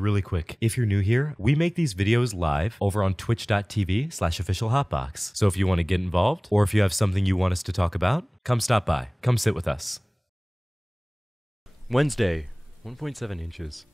Really quick, if you're new here, we make these videos live over on twitch.tv slash official hotbox. So if you want to get involved, or if you have something you want us to talk about, come stop by. Come sit with us. Wednesday, 1.7 inches.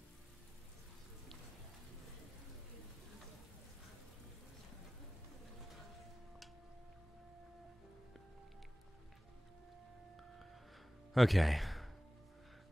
Okay.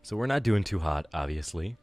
So we're not doing too hot, obviously.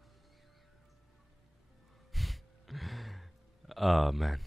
oh, man.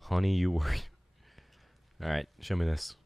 Honey, you worry. Alright, show me this.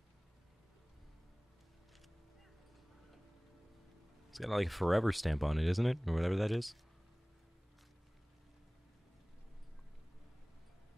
It's got like a forever stamp on it, isn't it? Or whatever that is.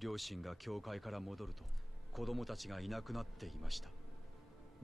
両親が教会から戻ると子供たちがいなくなっていました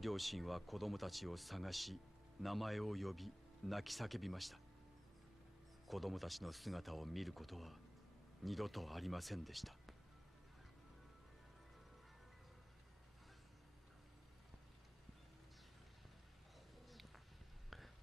両親は子供たちを探し名前を呼び泣き叫びました子供たちの姿を見ることは 二度とありませんでした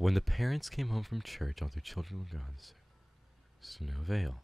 When the parents came home from church, all their children were gone. So no veil.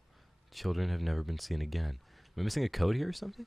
Children have never been seen again. Am I missing a code here or something?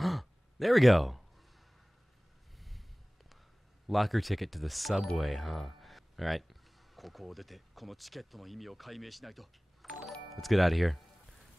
there we go. Locker ticket to the subway, huh? All right. Let's get out of here.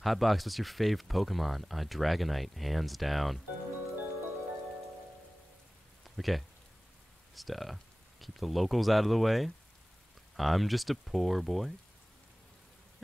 Hotbox, what's your fave Pokemon? Uh, Dragonite, hands down. Okay. Just uh, keep the locals out of the way. I'm just a poor boy.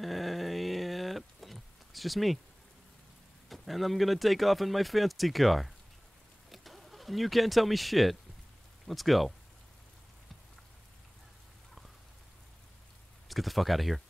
Uh, yeah. It's just me. And I'm gonna take off in my fancy car. And you can't tell me shit. Let's go. Let's get the fuck out of here.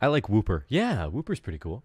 I like Whooper. Yeah, Whooper's pretty cool.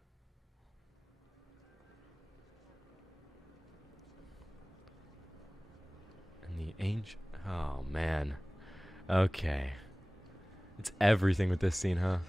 And the angel. Oh, man. Okay. It's everything with this scene, huh?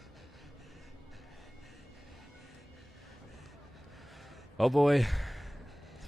Oh boy.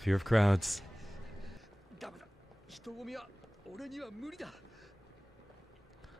Fear of crowds.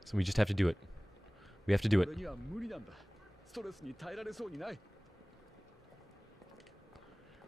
So we just have to do it. We have to do it.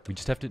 We just have to...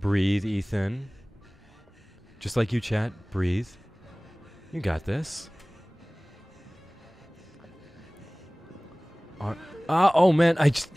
Breathe, Ethan. Just like you, chat. Breathe. You got this. Uh, oh, man. I just...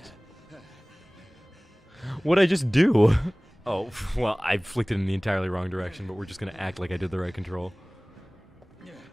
What'd I just do? Oh, well, I flicked it in the entirely wrong direction, but we're just gonna act like I did the right control.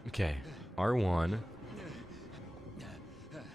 Okay. R1.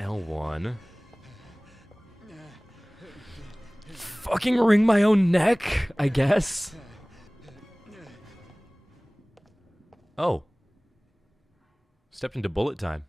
L1. Fucking wring my own neck, I guess. Oh. Stepped into bullet time.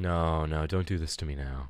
No, no, don't do this to me now.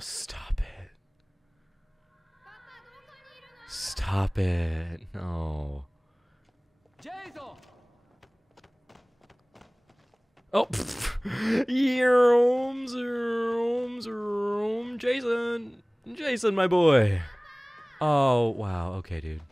Stop it. Stop it. No. Oh, Yerms, Yerms, Yerm, Jason, Jason, my boy. Oh, wow. Okay, dude.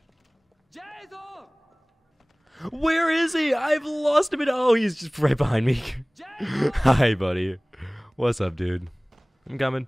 Where is he? I've lost him. In oh, he's just right behind me. Hi, buddy. What's up, dude? I'm coming.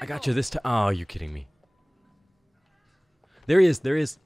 I got you this time. Oh, are you kidding me? There he is. There he is.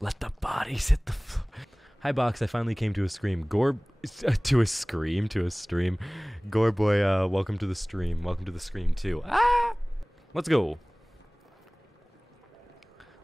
Let the bodies hit the floor. Hi, Box. I finally came to a scream. Gore. Uh, to a scream? To a stream. Gore boy, uh, welcome to the stream. Welcome to the scream, too. Ah! Let's go.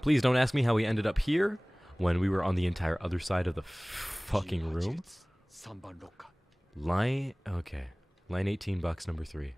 Please don't ask me how we ended up here when we were on the entire other side of the fucking room. Line okay. Line 18 box number 3.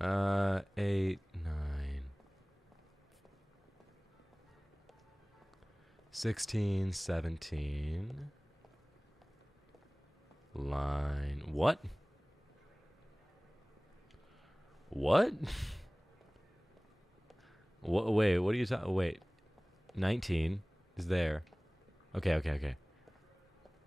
Uh 8 9 16 17 line what? What? what? Wait, what are you talking? Wait. 19 is there. Okay, okay, okay.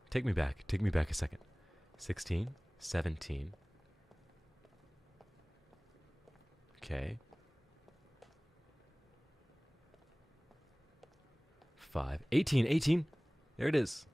Take me back. Take me back a second. 16, 17. Okay. 5. 18, 18. There it is.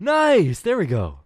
Nice! There we go.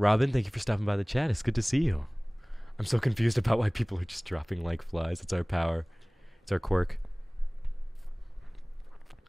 Robin, thank you for stopping by the chat. It's good to see you. I'm so confused about why people are just dropping like flies. It's our power. It's our quirk.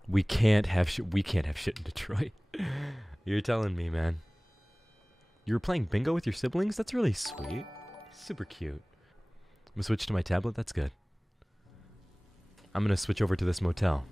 We can't have we can't have shit in Detroit. You're telling me, man. You were playing bingo with your siblings? That's really sweet. Super cute. I'm gonna switch to my tablet. That's good. I'm gonna switch over to this motel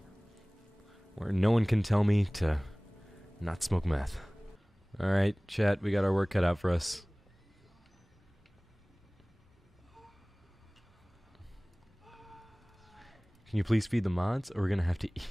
where no one can tell me to not smoke meth. All right, chat. We got our work cut out for us. Can you please feed the mods, or we're gonna have to eat?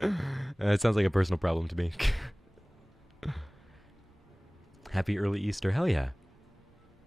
that sounds like a personal problem to me. Happy early Easter. Hell yeah.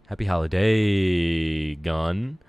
Happy holiday, gun.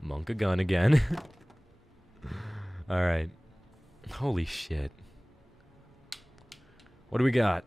Monk a gun again. Alright. Holy shit. What do we got?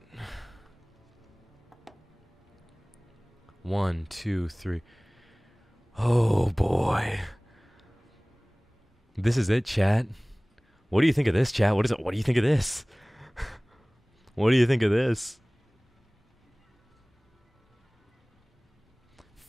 One, two, three. Oh boy. This is it, chat. What do you think of this, chat? What is it? What do you think of this? what do you think of this?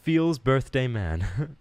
Feels birthday man.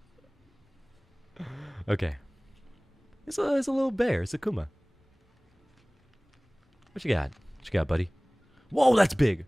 okay. It's a, it's a little bear. It's a Kuma. What you got? What you got, buddy? Whoa, that's big!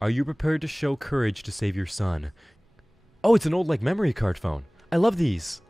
Are you prepared to show courage to save your son? Oh, it's an old, like, memory card phone. I love these.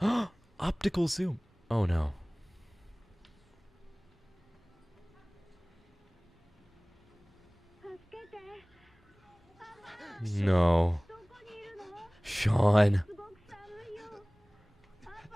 Optical zoom. Oh, no. No. Shaun.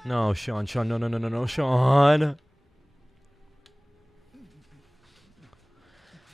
No, Shaun, Shaun, no, no, no, no, no, Shaun.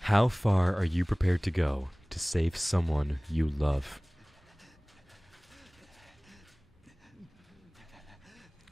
How far are you prepared to go to save someone you love?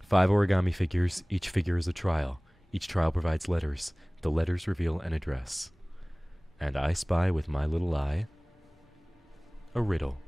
Five origami figures, each figure is a trial. Each trial provides letters. The letters reveal an address. And I spy with my little eye a riddle.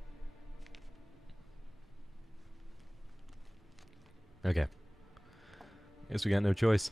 Okay. Guess we got no choice.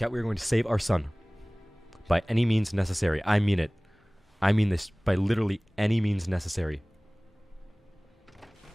Chat, we are going to save our son. By any means necessary. I mean it. I mean this by literally any means necessary.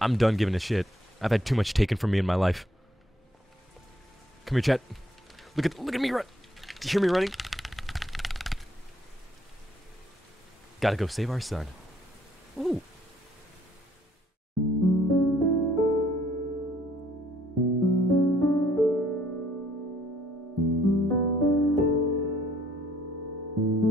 I'm done giving a shit. I've had too much taken from me in my life. Come here, chat. Look at look at me run. Do you hear me running? Gotta go save our son. Ooh.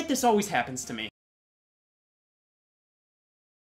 It, this always happens to me.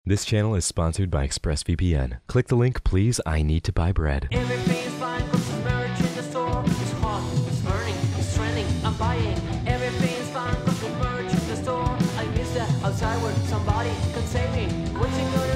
This channel is sponsored by ExpressVPN. Click the link, please. I need to buy bread. Everything's fine cause the merch in the store It's hot, it's burning, it's trending, I'm buying Everything's fine cause the merch in the store I miss that outside where somebody can save me What's it gonna